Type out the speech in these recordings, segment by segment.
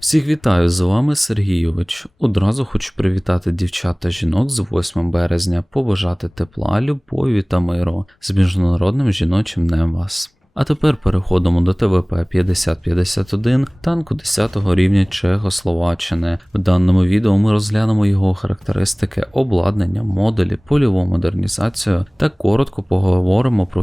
Всіх вітаю з вами Сергійович. Одразу хочу привітати дівчат та жінок з 8 березня, побажати тепла, любові та миру з міжнародним жіночим днем вас. А тепер переходимо до ТВП 5051 танку 10 го рівня Чехословаччини. В даному відео ми розглянемо його характеристики, обладнання, модулі, польову модернізацію та коротко поговоримо про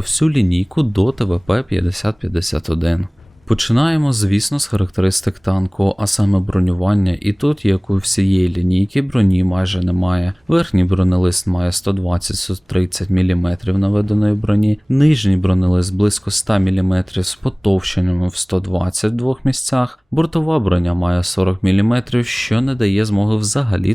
всю лінійку до ТВП 5051. Починаємо, звісно, з характеристик танку, а саме бронювання, і тут, як у всієї лінійки, броні майже немає. Верхній бронелист має 120-130 мм наведеної броні, нижній бронелист близько 100 мм з потовщеннями в 120 в двох місцях, бортова броня має 40 мм, що не дає змоги взагалі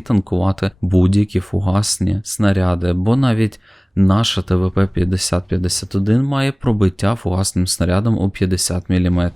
танкувати будь-які фугасні снаряди, бо навіть Наша ТВП 5051 має пробиття фугасним снарядом у 50 мм.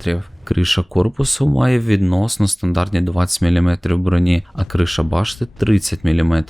Криша корпусу має відносно стандартні 20 мм броні, а криша башти 30 мм.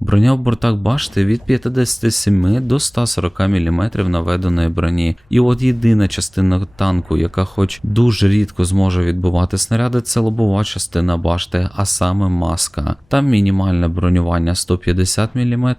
Броня в бортах башти від 57 до 140 мм наведеної броні. І от єдина частина танку, яка хоч дуже рідко зможе відбувати снаряди, це лобова частина башти, а саме маска. Там мінімальне бронювання 150 мм,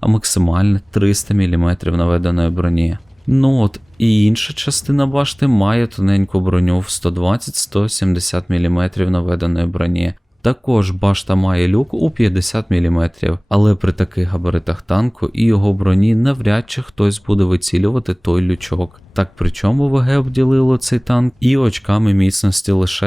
а максимальне 300 мм наведеної броні. Ну от і інша частина башти має тоненьку броню в 120-170 мм наведеної броні. Також башта має люк у 50 мм, але при таких габаритах танку і його броні навряд чи хтось буде вицілювати той лючок. Так причому ВГ обділило цей танк і очками міцності лише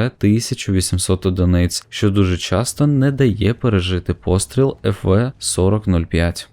1800 одиниць, що дуже часто не дає пережити постріл ФВ 4005.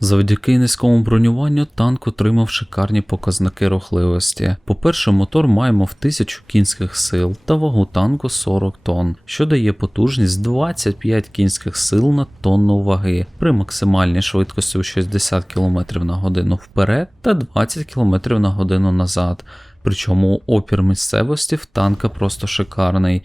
Завдяки низькому бронюванню танк отримав шикарні показники рухливості. По-перше, мотор маємо в 1000 кінських сил та вагу танку 40 тонн, що дає потужність 25 кінських сил на тонну ваги при максимальній швидкості у 60 км на годину вперед та 20 км на годину назад. Причому опір місцевості в танка просто шикарний: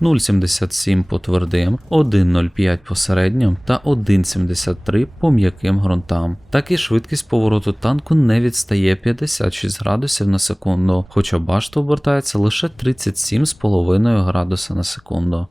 0,77 по твердим, 1,05 по середньому та 1,73 по м'яким ґрунтам. Так і швидкість повороту танку не відстає 56 градусів на секунду, хоча башта обертається лише 37,5 градуса на секунду.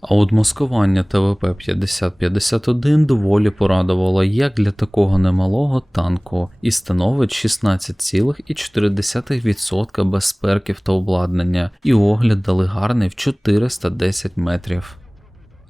А от маскування ТВП 5051 доволі порадувало як для такого немалого танку і становить 16,4% без перків та обладнання, і огляд дали гарний в 410 метрів.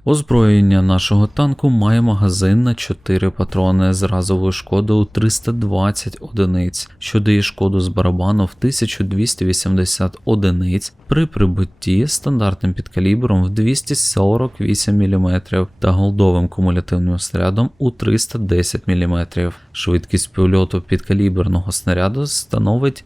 Озброєння нашого танку має магазин на 4 патрони з разовою шкодою 320 одиниць, що дає шкоду з барабану в 1280 одиниць при прибутті стандартним підкалібром в 248 мм та голдовим кумулятивним снарядом у 310 мм. Швидкість польоту підкаліберного снаряду становить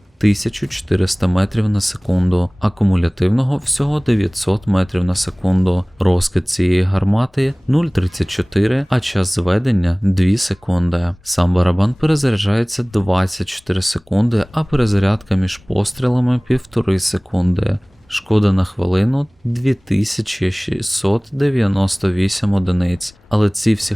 1400 метрів на секунду, акумулятивного всього 900 метрів на секунду. Розкид цієї гармати 0,34, а час зведення 2 секунди. Сам барабан перезаряджається 24 секунди, а перезарядка між пострілами 1,5 секунди. Шкода на хвилину 2698 одиниць, але ці всі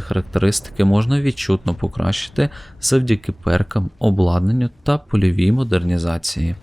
характеристики можна відчутно покращити завдяки перкам, обладнанню та польовій модернізації.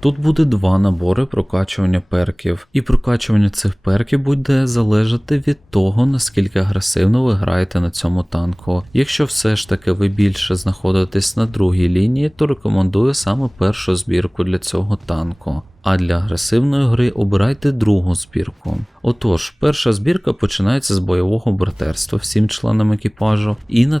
Тут буде два набори прокачування перків, і прокачування цих перків буде залежати від того, наскільки агресивно ви граєте на цьому танку. Якщо все ж таки ви більше знаходитесь на другій лінії, то рекомендую саме першу збірку для цього танку. А для агресивної гри обирайте другу збірку. Отож, перша збірка починається з бойового братерства всім членам екіпажу, і на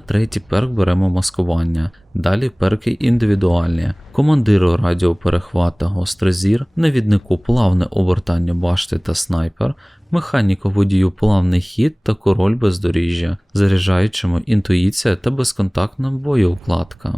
третій перк беремо маскування. Далі перки індивідуальні, командиру радіоперехват та гострий зір, навіднику плавне обертання башти та снайпер, механіку водію плавний хід та король бездоріжжя, заряджаючому інтуїція та безконтактна боєукладка.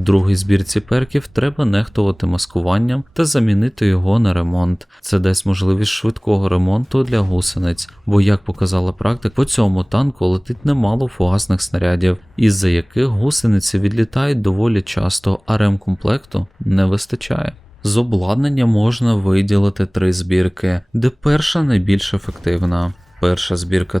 В другій збірці перків треба нехтувати маскуванням та замінити його на ремонт. Це дасть можливість швидкого ремонту для гусениць, бо, як показала практика, по цьому танку летить немало фугасних снарядів, із-за яких гусениці відлітають доволі часто, а ремкомплекту не вистачає. З обладнання можна виділити три збірки, де перша найбільш ефективна. Перша збірка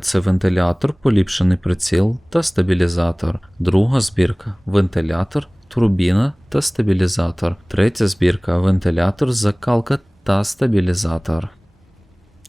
це вентилятор, поліпшений приціл та стабілізатор. Друга збірка вентилятор, турбіна та стабілізатор. Третя збірка вентилятор, закалка та стабілізатор.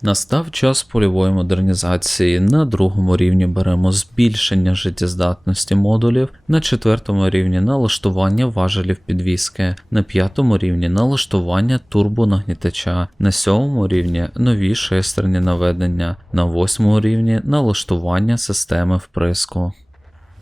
Настав час польової модернізації. На другому рівні беремо збільшення життєздатності модулів, на четвертому рівні налаштування важелів підвіски, на п'ятому рівні налаштування турбонагнітача, на сьомому рівні нові шестерні наведення, на восьмому рівні налаштування системи вприску.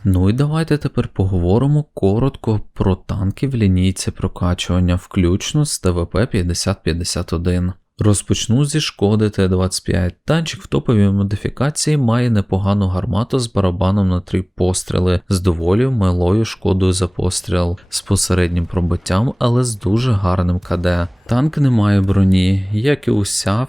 Ну і давайте тепер поговоримо коротко про танки в лінійці прокачування, включно з ТВП 5051. Розпочну зі шкоди Т-25. Танчик в топовій модифікації має непогану гармату з барабаном на три постріли, з доволі малою шкодою за постріл, з посереднім пробиттям, але з дуже гарним КД. Танк не має броні, як і уся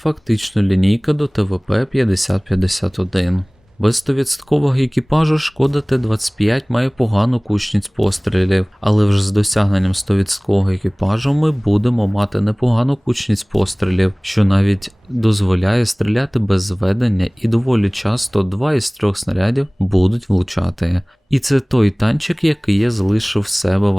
фактично лінійка до ТВП 5051. Без 100% екіпажу шкода Т-25 має погану кучність пострілів, але вже з досягненням 100% екіпажу ми будемо мати непогану кучність пострілів, що навіть дозволяє стріляти без зведення і доволі часто два із трьох снарядів будуть влучати. І це той танчик, який я залишив себе в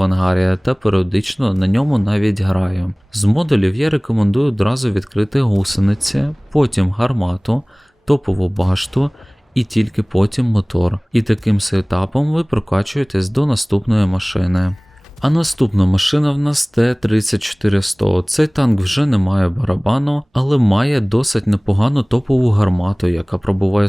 ангарі, та періодично на ньому навіть граю. З модулів я рекомендую одразу відкрити гусениці, потім гармату, топову башту і тільки потім мотор. І таким сетапом ви прокачуєтесь до наступної машини. А наступна машина в нас Т-3400. Цей танк вже не має барабану, але має досить непогану топову гармату, яка пробуває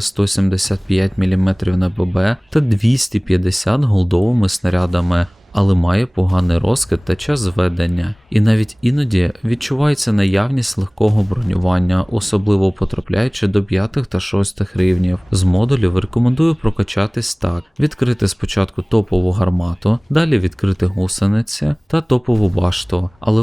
175 мм на ББ та 250 голдовими снарядами. Але має поганий розкид та час зведення, і навіть іноді відчувається наявність легкого бронювання, особливо потрапляючи до 5 та 6 рівнів. З модулів рекомендую прокачатись так: відкрити спочатку топову гармату, далі відкрити гусениці та топову башту. Але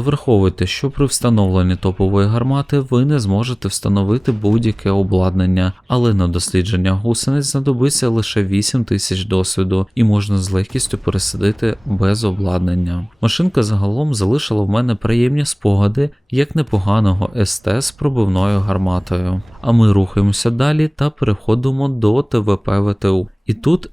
враховуйте, що при встановленні топової гармати ви не зможете встановити будь-яке обладнання, але на дослідження гусениць знадобиться лише 8 тисяч досвіду і можна з легкістю пересадити без обладнання. Машинка загалом залишила в мене приємні спогади як непоганого СТ з пробивною гарматою. А ми рухаємося далі та переходимо до ТВП ВТУ. І тут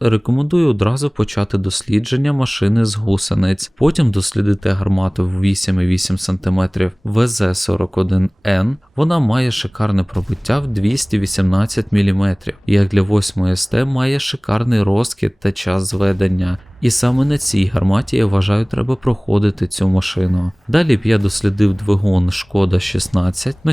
рекомендую одразу почати дослідження машини з гусениць, потім дослідити гармату в 8,8 см ВЗ-41Н. Вона має шикарне пробиття в 218 мм, і як для 8 СТ має шикарний розкид та час зведення. І саме на цій гарматі я вважаю, треба проходити цю машину. Далі б я дослідив двигун Шкода 16 на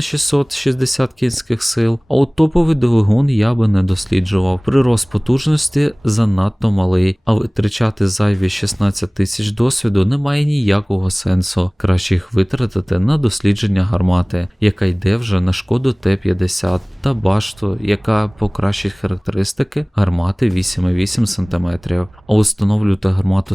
660 кінських сил, а от топовий двигун я би не досліджував. Прирост потужності занадто малий, а витрачати зайві 16 тисяч досвіду немає ніякого сенсу. Краще їх витратити на дослідження гармати, яка йде вже на шкоду Т-50, та башту, яка покращить характеристики гармати 8,8 см. А установлювати гармату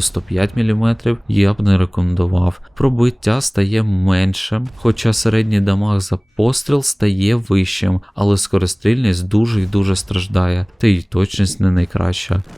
105 мм я б не рекомендував. Пробиття стає меншим, хоча середній дамаг за постріл стає вищим, але скорострільність дуже і дуже страждає, та й точність не найкраща.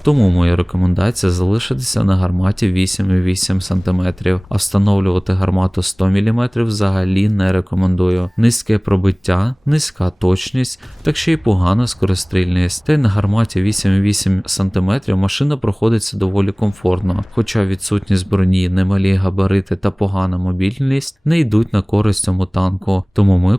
Тому моя рекомендація залишитися на гарматі 8,8 см, а встановлювати гармату 100 мм взагалі не рекомендую. Низьке пробиття, низька точність, так ще й погана скорострільність. Та й на гарматі 8,8 см машина проходиться доволі комфортно, хоча відсутність броні, немалі габарити та погана мобільність не йдуть на користь цьому танку, тому ми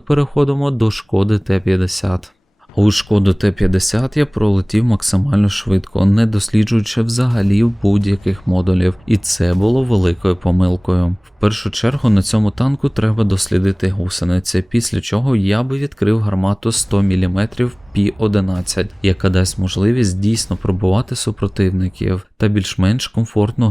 переходимо до шкоди Т-50. У шкоду Т-50 я пролетів максимально швидко, не досліджуючи взагалі будь-яких модулів, і це було великою помилкою. В першу чергу на цьому танку треба дослідити гусениці, після чого я би відкрив гармату 100 мм Пі-11, яка дасть можливість дійсно пробувати супротивників та більш-менш комфортно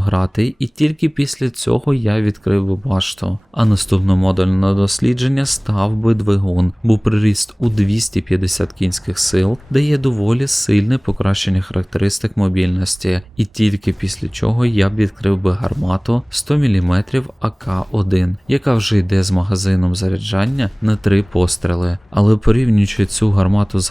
грати, і тільки після цього я відкрив би башту. А наступний модуль на дослідження став би двигун, бо приріст у 250 кінських сил дає доволі сильне покращення характеристик мобільності, і тільки після чого я б відкрив би гармату 100 мм АК-1, яка вже йде з магазином заряджання на 3 постріли. Але порівнюючи цю гармату з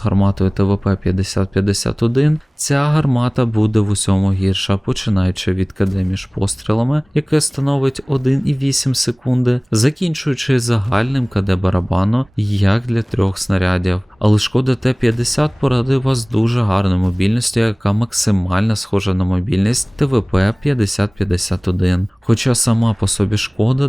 гарматою гарматою ТВП 5051 ця гармата буде в усьому гірша, починаючи від КД між пострілами, яке становить 1,8 секунди, закінчуючи загальним КД барабану як для трьох снарядів. але шкода Т-50 порадує вас дуже гарною мобільністю, яка максимально схожа на мобільність ТВП 5051. Хоча сама по собі шкода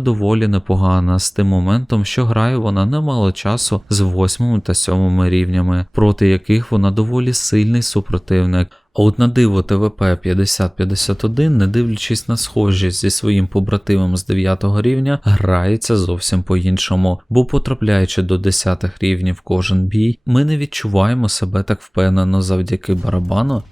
доволі непогана з тим моментом, що грає вона немало часу з 8 та 7 рівнями, проти яких вона доволі сильний супротивник. А от на диво ТВП 5051, не дивлячись на схожість зі своїм побратимом з 9 рівня, грається зовсім по-іншому, бо потрапляючи до 10 рівнів кожен бій, ми не відчуваємо себе так впевнено завдяки барабану,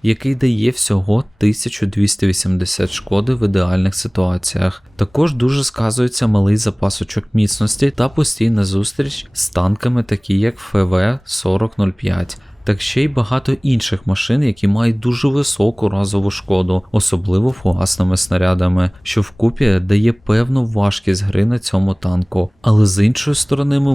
який дає всього 1280 шкоди в ідеальних ситуаціях. Також дуже сказується малий запас очок міцності та постійна зустріч з танками, такі як ФВ 4005 так ще й багато інших машин, які мають дуже високу разову шкоду, особливо фугасними снарядами, що вкупі дає певну важкість гри на цьому танку. Але з іншої сторони, ми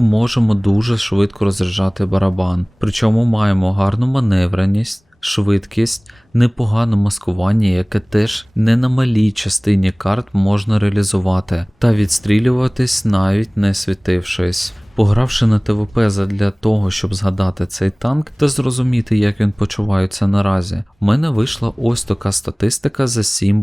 можемо дуже швидко розряджати барабан, причому маємо гарну маневреність. Швидкість, непогане маскування, яке теж не на малій частині карт можна реалізувати, та відстрілюватись навіть не світившись. Погравши на ТВП задля того, щоб згадати цей танк та зрозуміти, як він почувається наразі, в мене вийшла ось така статистика за 7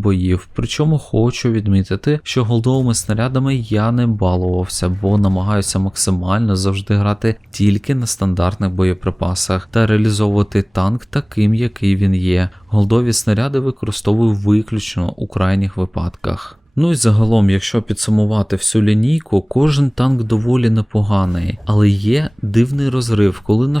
боїв. Причому хочу відмітити, що голдовими снарядами я не балувався, бо намагаюся максимально завжди грати тільки на стандартних боєприпасах та реалізовувати танк таким, який він є. Голдові снаряди використовую виключно у крайніх випадках. Ну і загалом, якщо підсумувати всю лінійку, кожен танк доволі непоганий, але є дивний розрив, коли на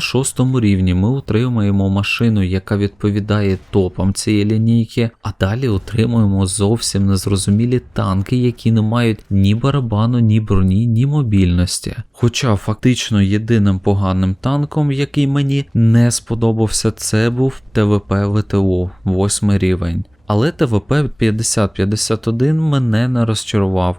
шостому рівні ми отримуємо машину, яка відповідає топам цієї лінійки, а далі отримуємо зовсім незрозумілі танки, які не мають ні барабану, ні броні, ні мобільності. Хоча фактично єдиним поганим танком, який мені не сподобався, це був ТВП ВТУ, 8 рівень. Але ТВП 5051 мене не розчарував.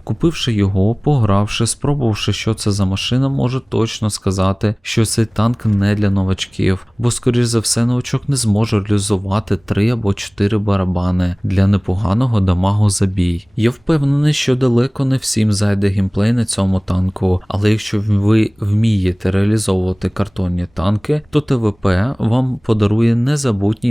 Купивши його, погравши, спробувавши, що це за машина, можу точно сказати, що цей танк не для новачків, бо, скоріш за все, новачок не зможе реалізувати 3 або 4 барабани для непоганого дамагу за бій. Я впевнений, що далеко не всім зайде геймплей на цьому танку, але якщо ви вмієте реалізовувати картонні танки, то ТВП вам подарує незабутні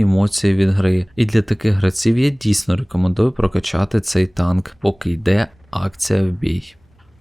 емоції від гри, і для таких гравців я дійсно рекомендую прокачати цей танк, поки йде акція в бій.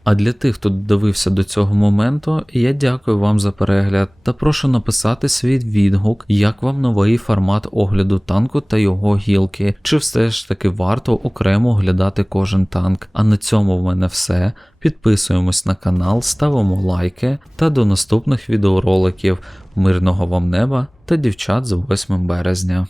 А для тих, хто додивився до цього моменту, я дякую вам за перегляд та прошу написати свій відгук, як вам новий формат огляду танку та його гілки, чи все ж таки варто окремо оглядати кожен танк. А на цьому в мене все. Підписуємось на канал, ставимо лайки та до наступних відеороликів. Мирного вам неба та дівчат з 8 березня.